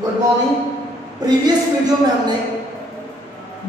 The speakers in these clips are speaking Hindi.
गुड मॉर्निंग प्रीवियस वीडियो में हमने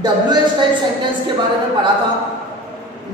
डब्ल्यू एच टाइप सेंटेंस के बारे में पढ़ा था।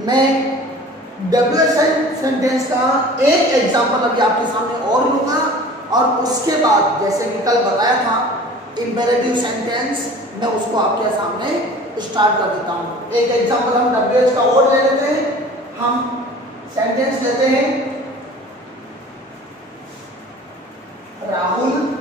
मैं डब्ल्यू एच टाइप सेंटेंस का एक एग्जांपल अभी आपके सामने और लूँगा और उसके बाद, जैसे कि कल बताया था इम्पेरेटिव सेंटेंस मैं उसको आपके सामने स्टार्ट कर देता हूँ। एक एग्जांपल हम डब्ल्यू एच का और ले लेते हैं। हम सेंटेंस लेते हैं, Rahul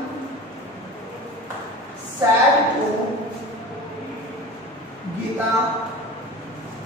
said to Gita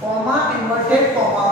comma inverted comma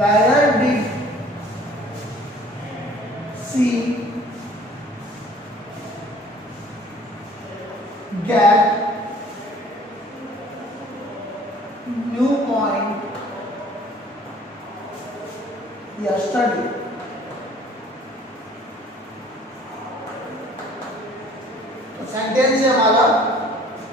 where did she get new point yesterday. Sentence है हमारा,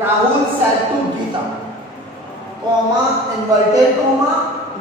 Rahul said to Gita. Comma inverted comma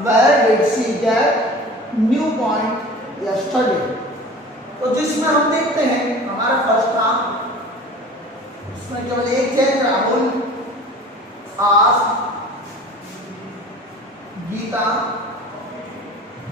where did she get new point yesterday तो जिसमें हम देखते हैं, हमारा फ़र्स्ट काम इसमें केवल एक change Rahul, ask, Gita.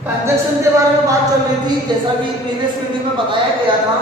Conjunction के बारे में बात चल रही थी, जैसा कि प्रीवियस वीडियो में बताया गया था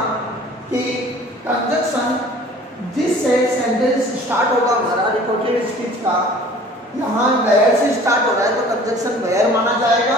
कि कंजक्शन जिससे सेंटेंस स्टार्ट होगा हमारा रिपोर्टेड स्पीच का। यहाँ वेयर से स्टार्ट हो रहा है तो कंजक्शन वेयर माना जाएगा।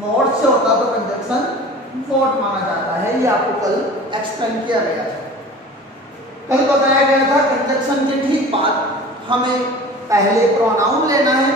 नॉट से होता तो कंजक्शन वॉट माना जाता है। ये आपको कल एक्सप्लेन किया गया था। कल बताया गया था कंजक्शन के ठीक बाद हमें पहले प्रोनाउन लेना है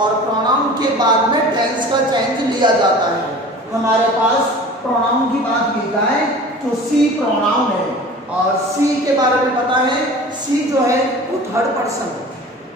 और प्रोनाउन के बाद में टेंस का चेंज लिया जाता है। हमारे पास प्रोनाउन की बात की जाए तो सी प्रोनाउन है। और सी के बारे में पता है, सी जो है वो थर्ड पर्सन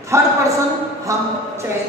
थर्ड पर्सन हम चेंज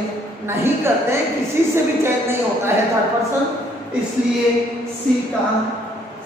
नहीं करते, किसी से भी चेंज नहीं होता है थर्ड पर्सन इसलिए सी का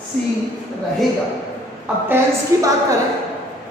सी रहेगा। अब टेंस की बात करें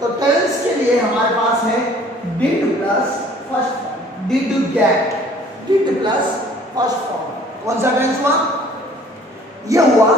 तो टेंस के लिए हमारे पास है did plus first did get did plus first form कौन सा टेंस हुआ? यह हुआ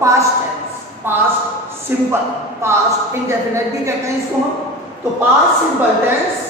past tense past simple past indefinite भी कहते हैं इसको हम। तो past simple tense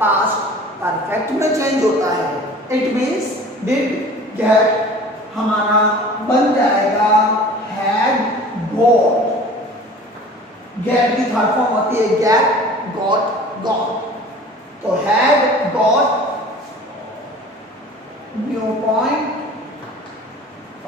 past perfect में चेंज होता है। इट मींस डिड गेट हमारा बन जाएगा हैड गॉट गेट की थर्ड फॉर्म होती है गेट गॉट गॉट तो हैड गॉट न्यू पॉइंट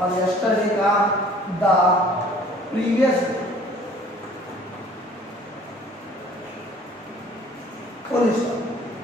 और यस्टरडे का द प्रीवियस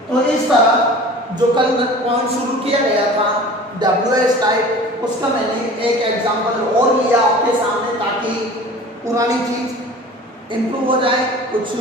तो इस तरह जो कल पॉइंट शुरू किया गया था डब्ल्यू एस टाइप उसका मैंने एक एग्जांपल और लिया आपके सामने ताकि पुरानी चीज़ इंप्रूव हो जाए, कुछ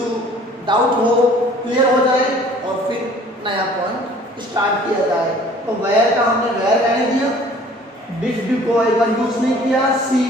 डाउट हो क्लियर हो जाए और फिर नया पॉइंट स्टार्ट किया जाए। तो वेयर का हमने वेयर रहने दिया? डिड डी को एक बार यूज़ नहीं किया सी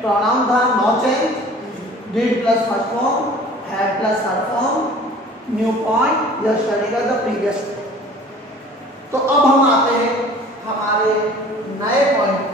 प्रोनाउन था no change did plus first form had plus third form new point यह स्टडी का द प्रीवियस तो अब हम आते हैं हमारे नए पॉइंट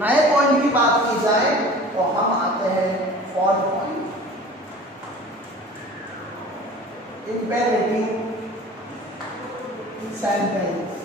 नए पॉइंट की बात की जाए तो हम आते हैं फोर्थ पॉइंट इंपेरेटिव सेंटेंस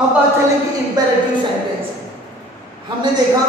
अब बात चलेगी इंपेरेटिव सेंटेंस हमने देखा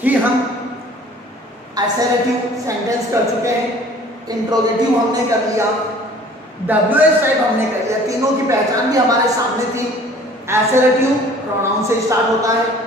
कि हम एसरेटिव सेंटेंस कर चुके हैं इंट्रोगेटिव हमने कर लिया डब्ल्यू एस टाइप हमने कर लिया, तीनों की पहचान भी हमारे सामने थी एसरेटिव प्रोनाउन से स्टार्ट होता है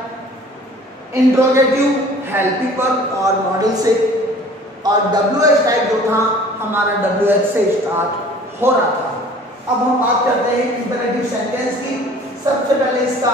इंट्रोगेटिव हेल्पिंग वर्ब और मॉडल से। और डब्ल्यू एस टाइप जो था, हमारा डब्ल्यू एच से स्टार्ट हो रहा था। अब हम बात करते हैं इंपेरेटिव सेंटेंस की। सबसे पहले इसका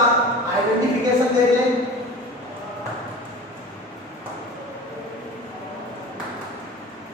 आइडेंटिफिकेशन देख लें।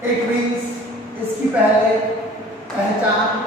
इट मींस इसकी पहले पहचान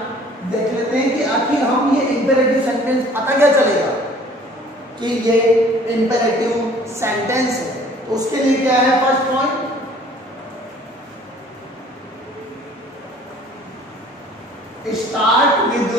देख लेते हैं कि आखिर हम ये इंपेरेटिव सेंटेंस पता क्या चलेगा? कि ये इंपेरेटिव सेंटेंस है। तो उसके लिए क्या है first point start with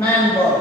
main verb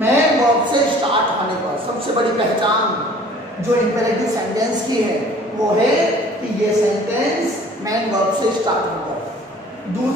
main verb से स्टार्ट होने पर सबसे बड़ी पहचान जो इंपेरेटिव सेंटेंस की है, वो है कि ये सेंटेंस मैन वर्ब से स्टार्ट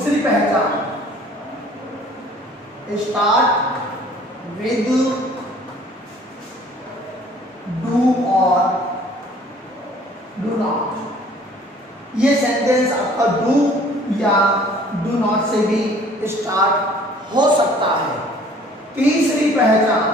दूसरी पहचान। स्टार्ट विद डू और डू नॉट। ये सेंटेंस आपका डू या डू नॉट से भी स्टार्ट हो सकता है। तीसरी पहचान।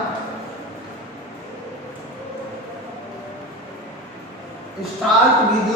स्टार्ट विद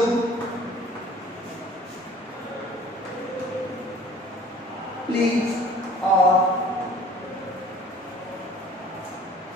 प्लीज़ और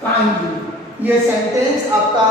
काइंडली ये सेंटेंस आपका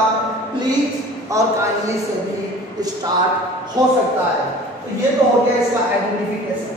प्लीज़ और काइंडली से भी स्टार्ट हो सकता है। तो ये तो हो गया इसका आइडेंटिफिकेशन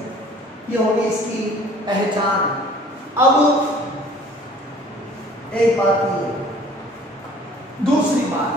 ये हो गई इसकी पहचान। अब एक बात ये दूसरी बात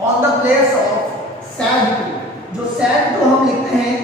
on the place of said to जो सैड टू हम लिखते हैं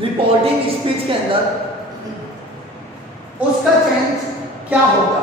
रिपोर्टिंग स्पीच के अंदर उसका चेंज क्या होगा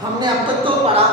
हमने अब तक तो पढ़ा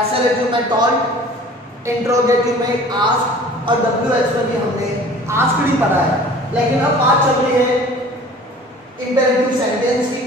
एसएलएटिव में टॉल्ट इंट्रोगेटिव में आस्क एच में हमने आस्क भी पढ़ा है, लेकिन अब बात चल रही है इंपेरेटिव सेंटेंस की।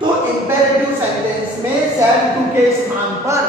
तो इंपेरेटिव सेंटेंस में सेल टू के स्थान पर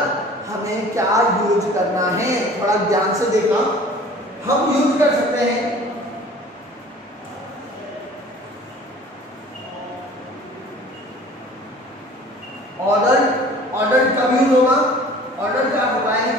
हमें क्या यूज़ करना है? थोड़ा ध्यान से देखना। हम यूज़ कर सकते हैं ऑर्डर ऑर्डर कब यूज़ होगा ऑर्डर क्या होता है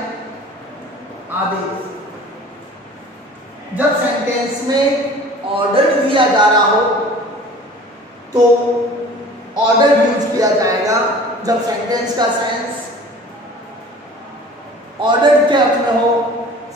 आदेश जब सेंटेंस में ऑर्डर दिया जा रहा हो तो ऑर्डर यूज़ किया जाएगा जब सेंटेंस का सेंस ऑर्डर के अर्थ में हो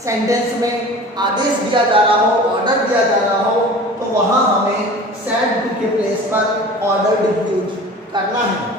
सेंटेंस में आदेश दिया जा रहा हो ऑर्डर दिया जा रहा हो तो वहाँ हमें सैड टू के प्लेस पर ऑर्डर यूज़ करना है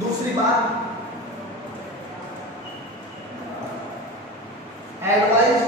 दूसरी बात एडवाइस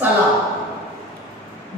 सलाह।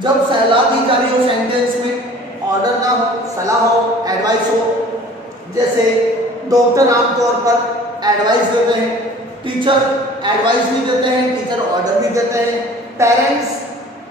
जब सलाह दी जा रही हो सेंटेंस में ऑर्डर ना हो, सलाह हो एडवाइस हो, जैसे डॉक्टर आमतौर पर एडवाइस देते हैं टीचर एडवाइस भी देते हैं टीचर ऑर्डर भी देते हैं पेरेंट्स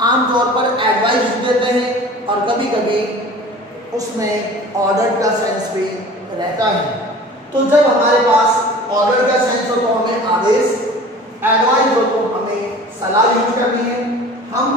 आमतौर पर एडवाइस देते हैं और कभी कभी उसमें ऑर्डर का सेंस भी रहता है। तो जब हमारे पास ऑर्डर का सेंस हो तो हमें आदेश एडवाइस हो तो हमें सलाह यूज़ कर करनी है, हम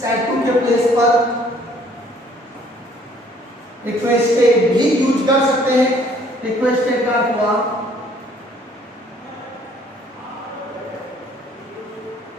सेट टू के प्लेस पर रिक्वेस्टेड भी यूज़ कर सकते हैं। रिक्वेस्टेड का हुआ?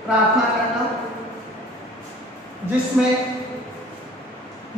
प्रार्थना करना, जिसमें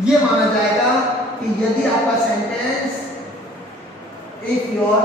यह माना जाएगा कि यदि आपका sentence if your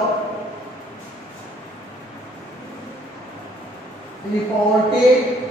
reported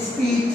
speech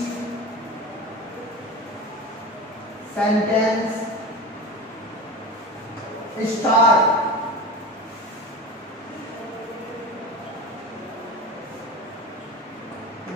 sentence start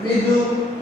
with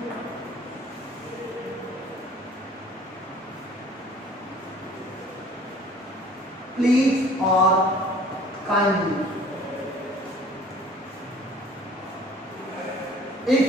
please or kindly.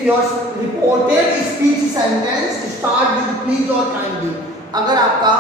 Your reported speech sentence start with please or kindly, अगर आपका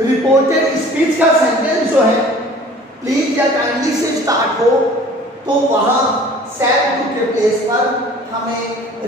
रिपोर्टेड स्पीच का सेंटेंस जो है प्लीज़ या काइंडली से स्टार्ट हो तो वहाँ टू के प्लेस पर हमें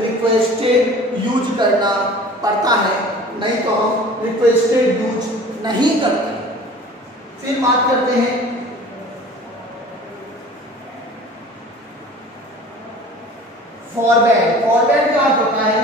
रिक्वेस्टेड यूज़ करना पड़ता है। नहीं तो हम रिक्वेस्टेड यूज़ नहीं करते। फिर बात करते हैं फॉरबैंड फॉरबैंड क्या होता है?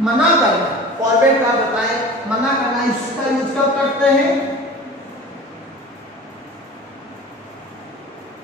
मना करना। फॉरबैंड का होता है? मना करना इसका यूज़ कब करते हैं?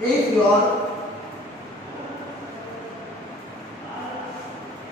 इफ़ योर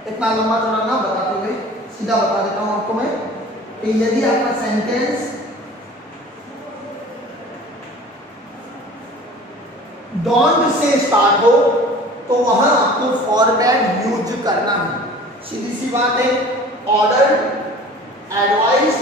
इतना लंबा थोड़ा ना बताते हुए, सीधा बता देता हूँ आपको मैं कि यदि आपका सेंटेंस डोंट से स्टार्ट हो तो वहाँ आपको फॉरवर्ड यूज़ करना है। सीधी सी बात है ऑर्डर एडवाइस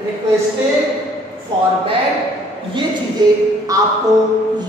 रिक्वेस्टेड फॉरवर्ड ये चीज़ें आपको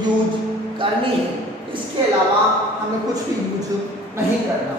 यूज़ करनी है। इसके अलावा हमें कुछ भी यूज़ नहीं करना।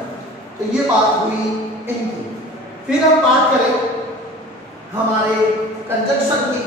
तो ये बात हुई इनकी। फिर हम बात करें हमारे कंजक्शन की।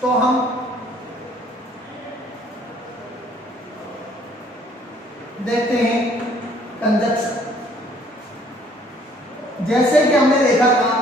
तो हम देखते हैं कंजक्शन जैसे कि हमने देखा था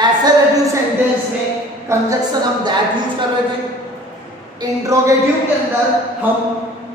एसरेटिव सेंटेंस में कंजक्शन हम दैट यूज़ कर रहे थे। इंट्रोगेटिव के अंदर हम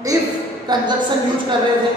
इफ़ कंजक्शन यूज़ कर रहे थे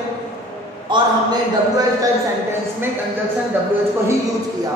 और हमने डब्ल्यू एच टाइप सेंटेंस में कंजक्शन डब्ल्यू एच को ही यूज़ किया।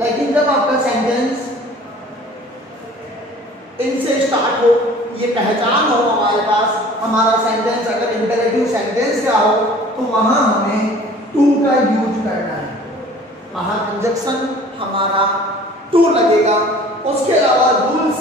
लेकिन जब आपका सेंटेंस इनसे स्टार्ट हो ये पहचान हो हमारे पास, हमारा सेंटेंस अगर इंपेरेटिव सेंटेंस का हो तो वहाँ हमें टू का यूज़ करना है। वहाँ कंजक्शन हमारा टू लगेगा। उसके अलावा रूल्स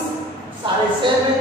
सारे सेम है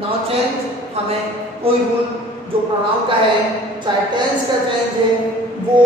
नो चेंज हमें कोई रूल जो प्रोनाउन का है, चाहे टेंस का चेंज है, वो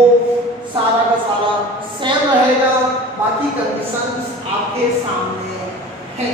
सारा का सारा सेम रहेगा। बाकी कंडीशंस आपके सामने हैं।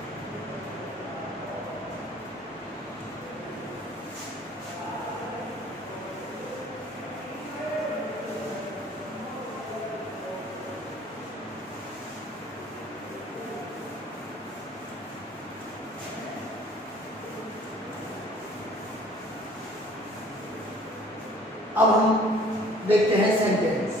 अब हम देखते हैं sentence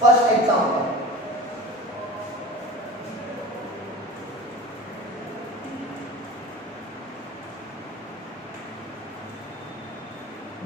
first example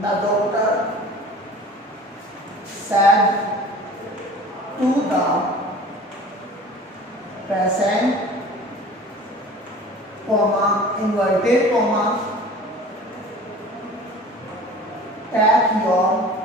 The doctor said to the patient, comma, inverted comma, take your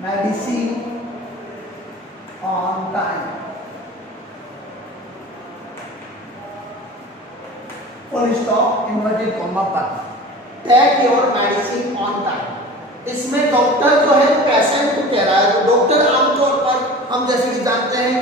medicine on time. Full stop inverted comma पर take your medicine on time इसमें डॉक्टर जो है पेशेंट को कह रहा है। तो डॉक्टर आमतौर पर, हम जैसे कि जानते हैं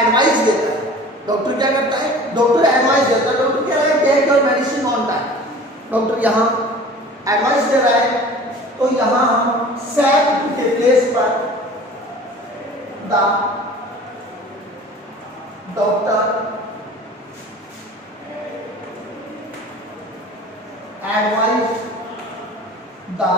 एडवाइस देता है। डॉक्टर क्या करता है? डॉक्टर एडवाइस देता है। डॉक्टर कह रहा है take your medicine on time doctor यहाँ एडवाइस दे रहा है। तो यहाँ हम सेट के प्लेस पर the doctor advise the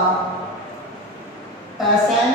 patient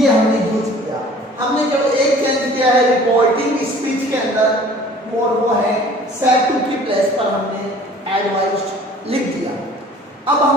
ये हमने यूज़ किया। हमने केवल एक चेंज किया है रिपोर्टिंग स्पीच के अंदर और वो है सेट टू की प्लेस पर हमने एडवाइज लिख दिया। अब हम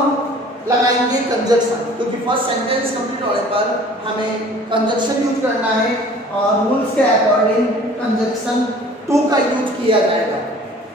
लगाएँगे कंजक्शन क्योंकि फ़र्स्ट सेंटेंस कंप्लीट होने पर हमें कंजक्शन यूज़ करना है और रूल्स के अकॉर्डिंग कंजक्शन टू का यूज़ किया जाएगा.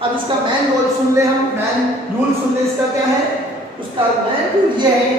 अब इसका मैन रोल सुन ले हम. मैन रूल सुन ले इसका क्या है? उसका मैन रूल ये है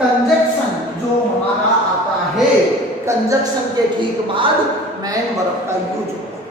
कंजक्शन जो हमारा आता है. कंजक्शन के ठीक बाद मैन वर्ब का यूज़ होगा.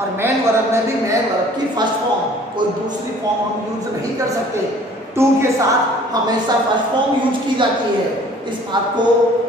और मैन वर्ब में भी मैन वर्ब की फ़र्स्ट फॉर्म कोई दूसरी फॉर्म हम यूज़ नहीं कर सकते. टू के साथ हमेशा फ़र्स्ट फॉर्म यूज़ की जाती है। इस बात को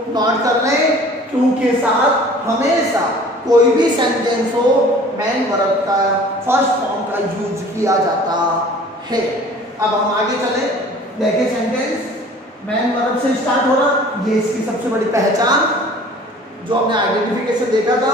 नोट कर लें, टू के साथ हमेशा कोई भी सेंटेंस हो मैन वर्ब का फ़र्स्ट फॉर्म का यूज़ किया जाता है। अब हम आगे चले। देखें सेंटेंस मैन वर्ब से स्टार्ट हो रहा, ये इसकी सबसे बड़ी पहचान, जो हमने आइडेंटिफिकेशन देखा था,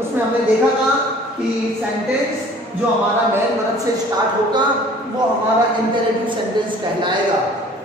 उसमें हमने देखा था कि सेंटेंस जो हमारा मैन वर्ब से स्टार्ट होगा, वो हमारा इंपेरेटिव सेंटेंस कहलाएगा।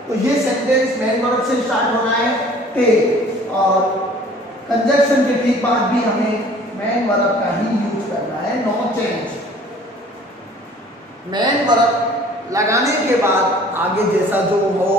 तो ये सेंटेंस मैन वर्ब से स्टार्ट होना है टे और कंजक्शन के ठीक बाद भी हमें मैन वर्ब का ही यूज़ करना है नो चेंज मैन वर्ब लगाने के बाद आगे जैसा जो हो,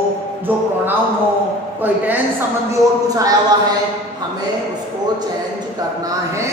जो प्रोनाउन हो, कोई टेंस संबंधी और कुछ आया हुआ है, हमें उसको चेंज करना है।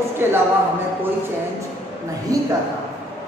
उसके अलावा हमें कोई चेंज नहीं करना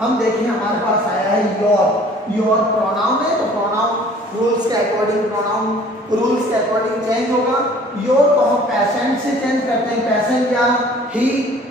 हम देखें हमारे पास आया है योर। योर प्रोनाउन है तो प्रोनाउन रूल्स के अकॉर्डिंग प्रोनाउन रूल्स के अकॉर्डिंग चेंज होगा। योर को हम पैसेंट से चेंज करते हैं। पैसेंट या ही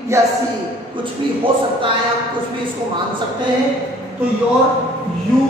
या सी कुछ भी हो सकता है, आप कुछ भी इसको मान सकते हैं। तो your you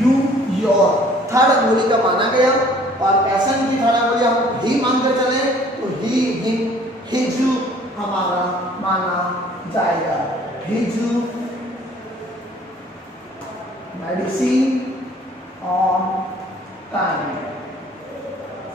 you your third अंगुली का माना गया। और पैसन की थर्ड अंगुली हम ही मानकर चले तो ही हिम हिजू हमारा माना जाएगा। His medicine on time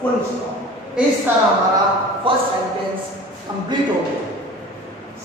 full stop इस तरह हमारा फ़र्स्ट सेंटेंस कंप्लीट हो गया।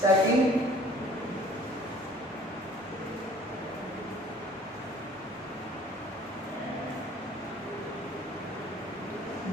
Second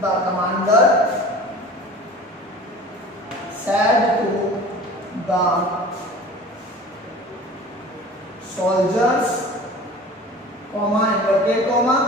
the commander said to the soldiers, comma, inverted comma,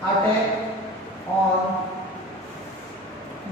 attack on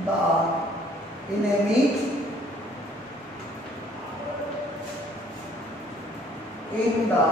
the enemy in the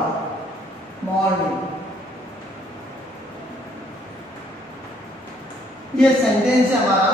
morning. ये सेंटेंस है हमारा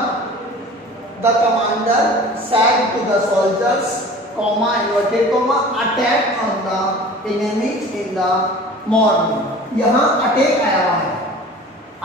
the commander said to the soldiers comma inverted comma attack on the enemy in the morning यहाँ अटैक आया हुआ है।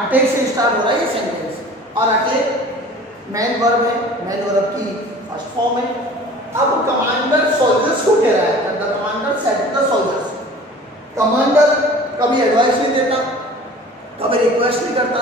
अटैक से स्टार्ट हो रहा है ये सेंटेंस और अटैक मैन वर्ब है मैन वर्ब की फ़र्स्ट फॉर्म है। अब कमांडर सोल्जर्स को कह रहा है। The commander said to the soldiers commander कभी एडवाइस नहीं देता, कभी रिक्वेस्ट नहीं करता।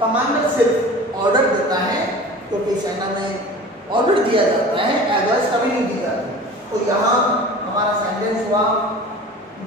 कमांडर सिर्फ़ ऑर्डर देता है, क्योंकि सेना में ऑर्डर दिया जाता है एडवाइस कभी नहीं दी जाती। तो यहाँ हमारा सेंटेंस हुआ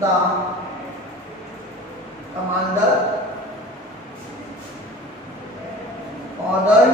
the commander order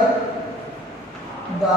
the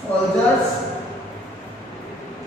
soldiers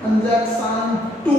conjunction to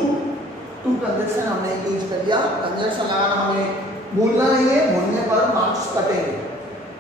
to conjunction हमने यूज़ कर लिया कंजक्शन लगाना हमें भूलना नहीं है, भूलने पर मार्क्स कटेंगे।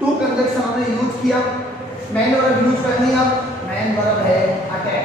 टू कंजक्शन हमने यूज़ किया। मैन वर्ब यूज़ करनी अब मैन वर्ब है अटैक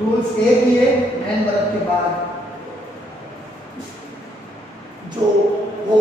रूल्स एक ही है, मैन वर्ब के बाद। जो वो,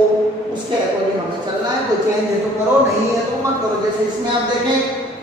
उसके अकॉर्डिंग हमें चलना है, कोई चेंज है तो करो, नहीं है तो मत करो। जैसे इसमें आप देखें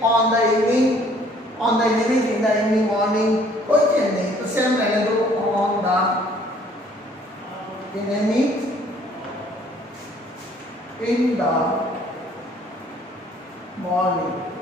on the evening on the evening in the evening morning कोई चेंज नहीं। तो सेम रहने दो on the evening in the morning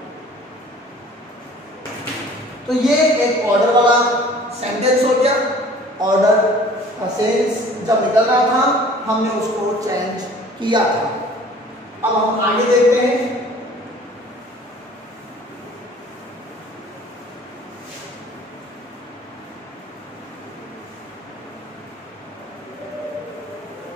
तो ये एक ऑर्डर वाला सेंटेंस हो गया। ऑर्डर सेंस जब निकल रहा था, हमने उसको चेंज किया था। अब हम आगे देखते हैं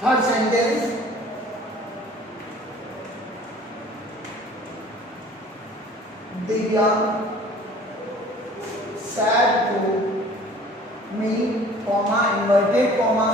third sentence Divya said to me comma inverted comma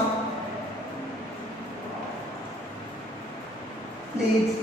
please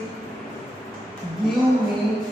give me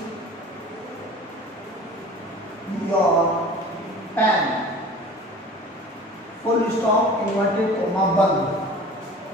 your pen. Full stop, inverted comma बंद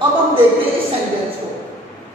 अब हम देखते हैं इस सेंटेंस को।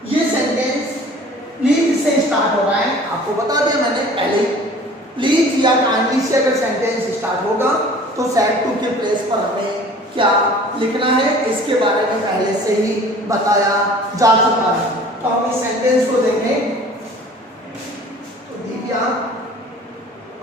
ये सेंटेंस प्लीज़ से स्टार्ट हो रहा है। आपको बता दिया मैंने पहले प्लीज़ या काइंडली से अगर सेंटेंस स्टार्ट होगा तो सेट टू के प्लेस पर हमें क्या लिखना है, इसके बारे में पहले से ही बताया जा चुका है। तो हम इस सेंटेंस को देखें। तो दिव्या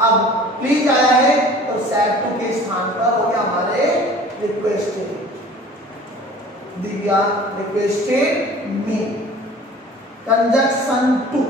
अब प्लीज़ आया है तो सेट टू के स्थान पर हो गया हमारे requested Divya requested me conjunction to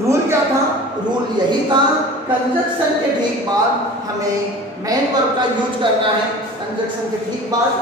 rule क्या था? रूल यही था कंजक्शन के ठीक बाद हमें मेन वर्ब का यूज़ करना है। कंजक्शन के ठीक बाद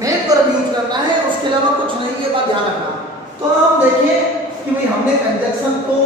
मेन वर्ब यूज़ करना है, उसके अलावा कुछ नहीं ये बात ध्यान रखना। तो हम देखिए कि भाई हमने कंजक्शन तो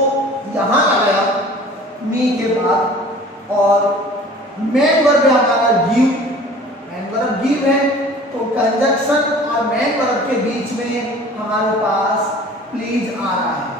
यहाँ लगाया, मी के बाद, और मेन है हमारा गिव मेन वर्ब गिव है तो कंजक्शन और मेन वर्ब के बीच में हमारे पास प्लीज़ आ रहा है।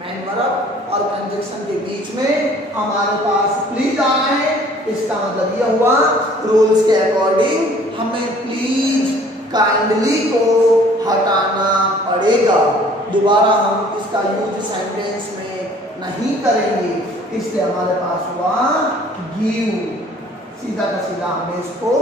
मेन वर्ब और कंजक्शन के बीच में हमारे पास प्लीज़ आ रहा है, इसका मतलब यह हुआ रूल्स के अकॉर्डिंग हमें प्लीज़ काइंडली को हटाना पड़ेगा। दोबारा हम इसका यूज़ सेंटेंस में नहीं करेंगे। इसलिए हमारे पास हुआ गिव सीधा का सीधा हमने इसको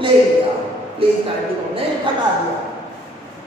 ले लिया। प्लीज़ काइंडली हमने हटा दिया।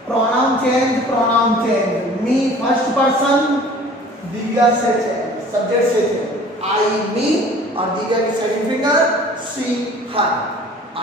Pronoun change pronoun change me first person Divya से चेंज सब्जेक्ट से चेंज आई मी और दिव्या की सेकंड फिंगर सी हर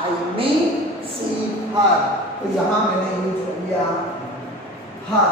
आई मी सी हर तो यहाँ मैंने यूज़ कर लिया। Her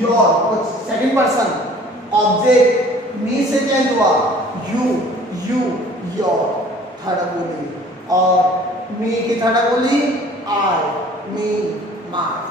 your second person object me से चेंज हुआ। यू यू योर थर्ड बोली। और मी की थर्ड बोली I me my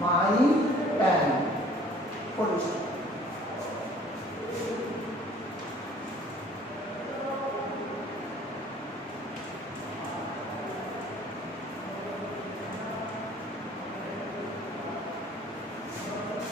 my pen full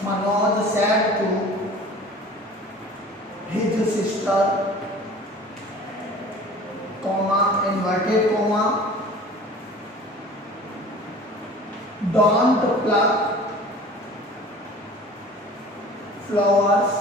Manoj said to his sister, comma, inverted comma, don't pluck flowers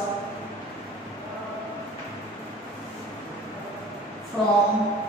from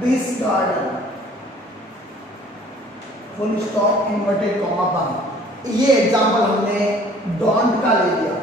this garden. Full stop inverted comma बंद ये एग्जांपल हमने डोंट का ले लिया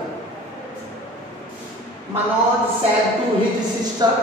Manoj said to his sister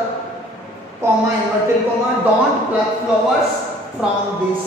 comma inverted comma don't pluck flowers from this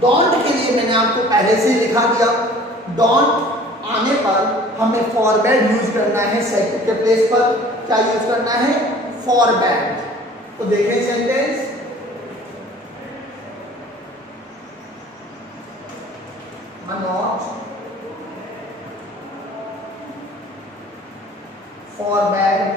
don't के लिए मैंने आपको पहले से लिखा दिया। डोंट आने पर हमें फॉरबैड यूज़ करना है सेट के प्लेस पर। क्या यूज़ करना है? फॉरबैड तो देखें sentence Manoj forbade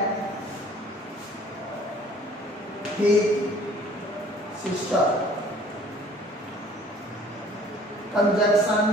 his sister. Conjunction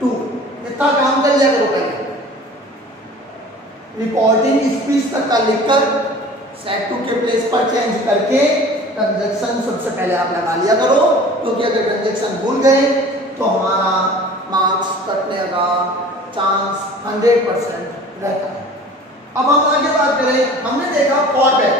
to इतना काम कर लिया करो पहले। रिपोर्टिंग स्पीच तक का लिखकर सेट टू के प्लेस पर चेंज करके कंजक्शन सबसे पहले आप लगा लिया करो, क्योंकि अगर कंजक्शन भूल गए तो हमारा मार्क्स कटने का चांस 100 परसेंट रहता है। अब हम आगे बात करें, हमने देखा फॉरबैट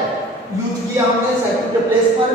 यूज़ किया हमने सेकंड के प्लेस पर।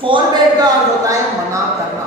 फॉरबैट का अर्थ होता है मना करना।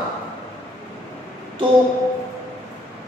तो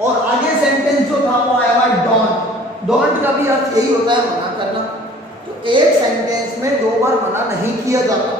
और आगे सेंटेंस जो था वो आया हुआ डोंट डॉन्ट का भी अर्थ यही होता है मना करना। तो एक सेंटेंस में दो बार मना नहीं किया जाता।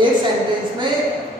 एक सेंटेंस में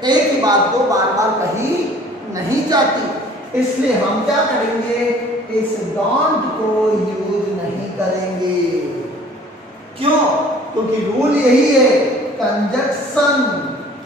एक ही बात को बार बार कही नहीं जाती। इसलिए हम क्या करेंगे? इस डोंट को यूज़ नहीं करेंगे। क्यों? क्योंकि रूल यही है कंजक्शन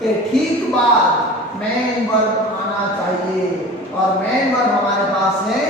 के ठीक बाद मेन वर्ब आना चाहिए। और मेन वर्ब हमारे पास है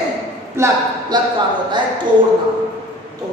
प्लग प्लग का होता है तोड़ना. तो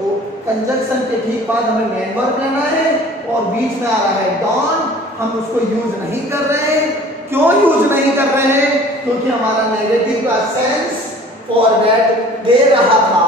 कंजक्शन के ठीक बाद हमें मेन वर्ब लेना है और बीच में आ रहा है डॉन हम उसको यूज़ नहीं कर रहे हैं. क्यों यूज़ नहीं कर रहे हैं? क्योंकि हमारा नेगेटिव का सेंस फॉर दैट दे रहा था.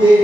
ये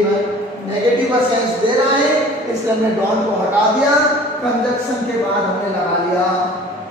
नेगेटिव का सेंस दे रहा है. इसलिए हमने डॉन को हटा दिया. कंजक्शन के बाद हमने लगा लिया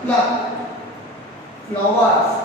प्लग फ्लावर्स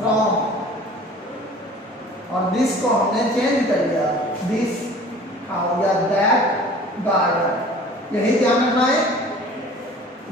फ्रॉम और दिस को हमने चेंज कर दिया दिस हो गया दैट गार्डन यही ध्यान रखना है.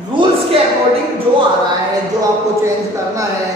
रूल्स के अकॉर्डिंग जो आ रहा है, जो आपको चेंज करना है,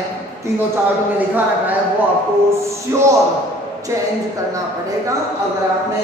तीनों चार्ट में लिखा रखा है, वो आपको श्योर चेंज करना पड़ेगा. अगर आपने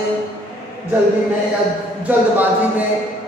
जल्दी में या जल्दबाजी में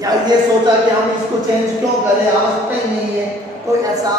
या ये सोचा कि हम इसको चेंज क्यों करें आवश्यकता ही नहीं है तो ऐसा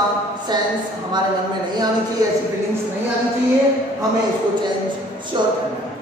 सेंस हमारे मन में नहीं आनी चाहिए, ऐसी फीलिंग्स नहीं आनी चाहिए, हमें इसको चेंज श्योर करना है।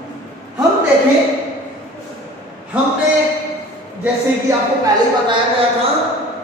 हम देखें, हमने जैसे कि आपको पहले ही बताया गया था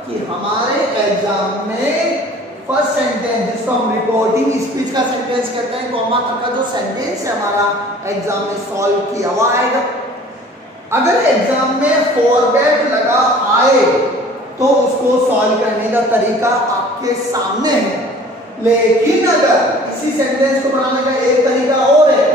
कि हमारे एग्ज़ाम में फ़र्स्ट सेंटेंस जिसको हम रिपोर्टिंग स्पीच का सेंटेंस कहते हैं कॉमा तक का जो सेंटेंस है हमारा एग्ज़ाम में सॉल्व किया हुआ आएगा। अगर एग्ज़ाम में फॉरवर्ड लगा आए तो उसको सॉल्व करने का तरीका आपके सामने है। लेकिन अगर इसी सेंटेंस को बनाने का एक तरीका और है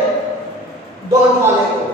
डॉट वाले को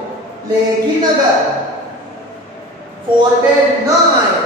लेकिन अगर फॉरवर्ड न आए,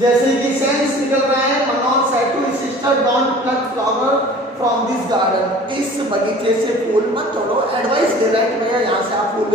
जैसे कि सेंस निकल रहा है Manoj said sister don't pluck flower from this garden इस बगीचे से फूल मत तोड़ो। एडवाइस दे रहा है कि भैया, यहाँ से आप फूल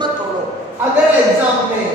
मत तोड़ो। अगर एग्ज़ाम में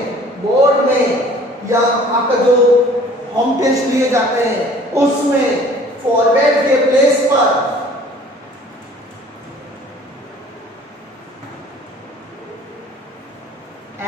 बोर्ड में, या आपका जो होम टेस्ट लिए जाते हैं। उसमें फॉरवर्ड के प्लेस पर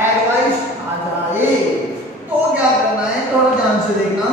एडवाइस आ जाए। तो क्या करना है? थोड़ा ध्यान से देखना।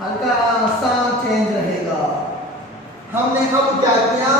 हल्का सा चेंज रहेगा। हमने अब क्या किया?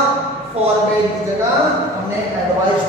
फॉरवर्ड की जगह हमने एडवाइस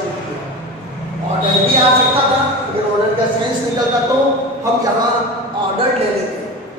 ऑर्डर भी आ सकता था अगर ऑर्डर का सेंस निकलता तो हम यहाँ ऑर्डर ले लेते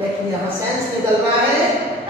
लेकिन यहाँ सेंस निकल रहा है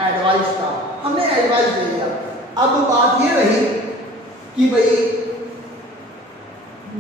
एडवाइस का। हमने एडवाइस दे दिया। अब बात ये रही कि भाई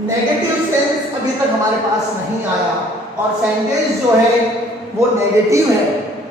नेगेटिव सेंस अभी तक हमारे पास नहीं आया और सेंटेंस जो है, वो नेगेटिव है।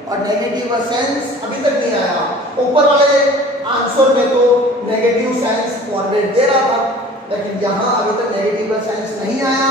और नेगेटिव सेंस अभी तक नहीं आया। ऊपर वाले आंसर में तो नेगेटिव सेंस फॉरवर्ड दे रहा था। लेकिन यहाँ अभी तक नेगेटिव का सेंस नहीं आया।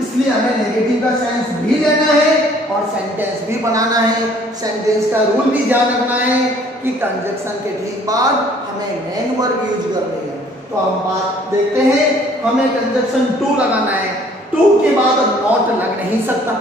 इसलिए हमें नेगेटिव का सेंस भी लेना है और सेंटेंस भी बनाना है। सेंटेंस का रूल भी ध्यान रखना है कि कंजक्शन के ठीक बाद हमें मेन वर्ब यूज़ करनी है। तो हम बात देखते हैं, हमें कंजक्शन टू लगाना है। टू के बाद नॉट लग नहीं सकता।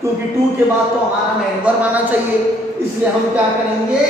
क्योंकि टू के बाद तो हमारा मेन वर्ब आना चाहिए। इसलिए हम क्या करेंगे?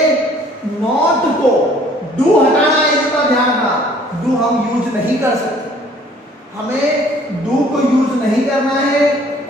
नॉट को डू हटाना है इसका ध्यान रखना। डू हम यूज़ नहीं कर सकते। हमें डू को यूज़ नहीं करना है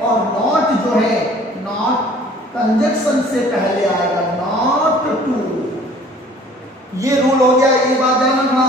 और नॉट जो है नॉट कंजक्शन से पहले आएगा नॉट टू ये रूल हो गया, ये बात ध्यान रखना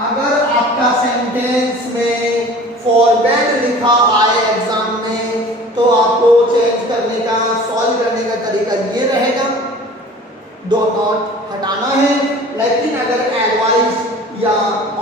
अगर आपका सेंटेंस में फॉरवर्ड लिखा आए एग्ज़ाम में तो आपको चेंज करने का सॉल्व करने का तरीका ये रहेगा। दो नॉट हटाना है, लेकिन अगर एडवाइस या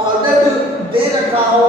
ऑर्डर दे रखा हो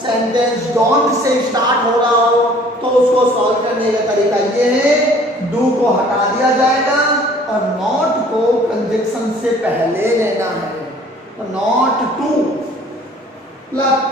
सेंटेंस डोंट से स्टार्ट हो रहा हो तो उसको सॉल्व करने का तरीका ये है डू को हटा दिया जाएगा और नॉट को कंजक्शन से पहले लेना है। तो not to pluck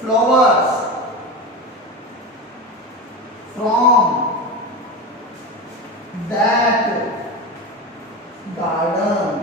flowers from that garden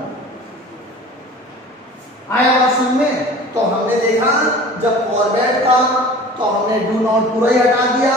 आया बात समझ में तो हमने देखा जब फॉरवर्ड था तो हमने डू नॉट पूरा ही हटा दिया।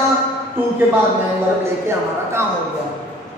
टू के बाद मैन वर्ब लेके हमारा काम हो गया।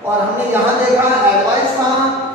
और हमने यहाँ देखा एडवाइस था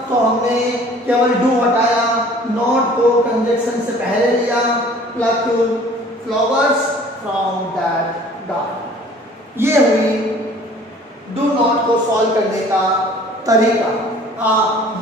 तो हमने केवल डू हटाया। नॉट को कंजक्शन से पहले लिया pluck flowers from that garden ये हुई डू नॉट को सॉल्व करने का तरीका। आ,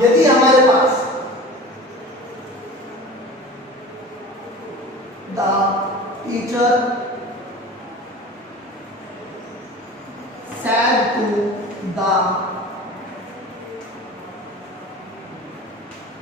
यदि हमारे पास the teacher said to the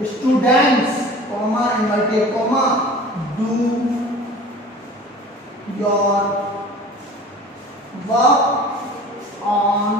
students comma inverted comma do your work on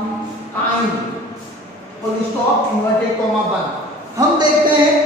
time full stop inverted comma बंद हम देखते हैं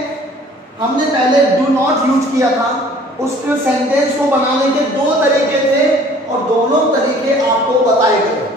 हमने पहले डू नॉट यूज़ किया था उस सेंटेंस को बनाने के दो तरीके थे और दोनों तरीके आपको बताए गए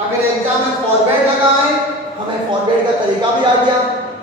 अगर एग्ज़ाम में फॉरवर्ड लगा है हमें फॉरवर्ड का तरीका भी आ गया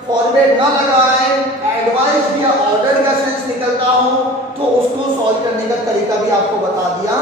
फॉरवर्ड ना लगा है एडवाइस या ऑर्डर का सेंस निकलता हो तो उसको सॉल्व करने का तरीका भी आपको बता दिया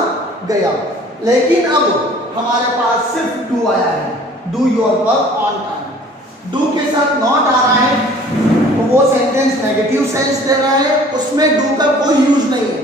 गया। लेकिन अब हमारे पास सिर्फ़ डू आया है। Do your work on time do के साथ नॉट आ रहा है। तो वो सेंटेंस नेगेटिव सेंस दे रहा है, उसमें डू का कोई यूज़ नहीं है।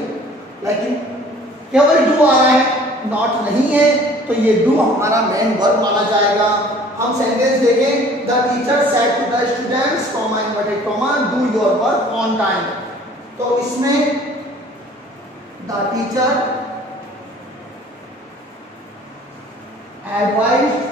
लेकिन केवल डू आ रहा है? नॉट नहीं है तो ये डू हमारा मेन वर्ब माना जाएगा। हम सेंटेंस देखें the teacher said to the students comma inverted comma do your work on time तो इसमें the teacher advised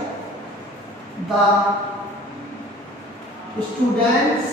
the students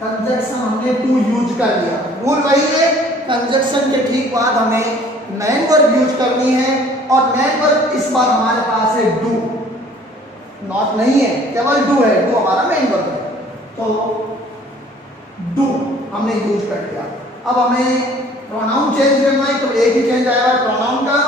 conjunction हमने टू यूज़ कर लिया। रूल वही है कंजक्शन के ठीक बाद हमें मैन वर्ब यूज़ करनी है और मैन वर्ब इस बार हमारे पास है डू नॉट नहीं है, केवल डू है डू हमारा मेन वर्ब है। तो डू हमने यूज़ कर लिया। अब हमें प्रोनाउन चेंज करना है तो एक ही चेंज आया है प्रोनाउन का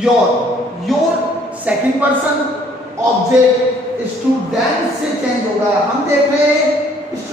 your your second person object student से चेंज होगा। हम देख रहे हैं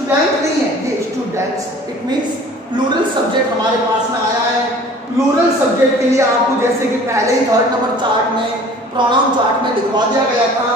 स्टूडेंट नहीं है, ये students it means plural subject हमारे पास में आया है. प्लूरल सब्जेक्ट के लिए आपको जैसे कि पहले ही थर्ड नंबर चार्ट में प्रोनाउन चार्ट में लिखवा दिया गया था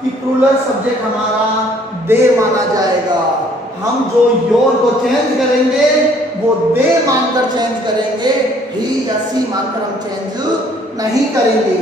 कि प्लूरल सब्जेक्ट हमारा दे माना जाएगा. हम जो योर को चेंज करेंगे, वो दे मानकर चेंज करेंगे. ही या सी मानकर हम चेंज नहीं करेंगे.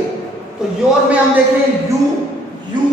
तो योर में हम देखें you you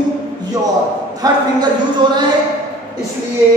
your third finger use हो रहा है. इसलिए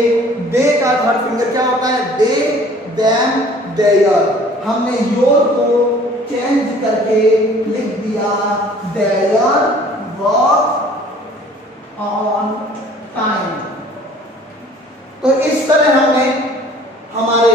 दे का थर्ड फिंगर क्या होता है? दे देम देयर हमने योर को चेंज करके लिख दिया देयर वर्क ऑन टाइम तो इस तरह हमने हमारे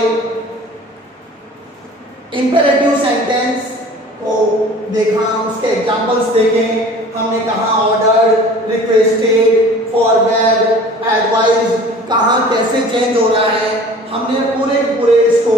इंपेरेटिव सेंटेंस को देखा, उसके एग्जांपल्स देखे, हमने कहा ऑर्डर रिक्वेस्टेड फॉरवर्ड एडवाइज कहा कैसे चेंज हो रहा है, हमने पूरे पूरे इसको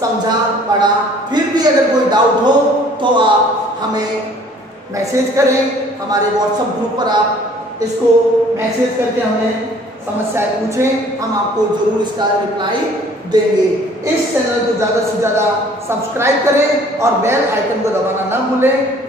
समझा, पढ़ा। फिर भी अगर कोई डाउट हो तो आप हमें मैसेज करें। हमारे व्हाट्सएप ग्रुप पर आप इसको मैसेज करके हमें समस्याएँ पूछें। हम आपको ज़रूर इसका रिप्लाई देंगे। इस चैनल को ज़्यादा से ज़्यादा सब्सक्राइब करें और बेल आइकन को दबाना ना भूलें।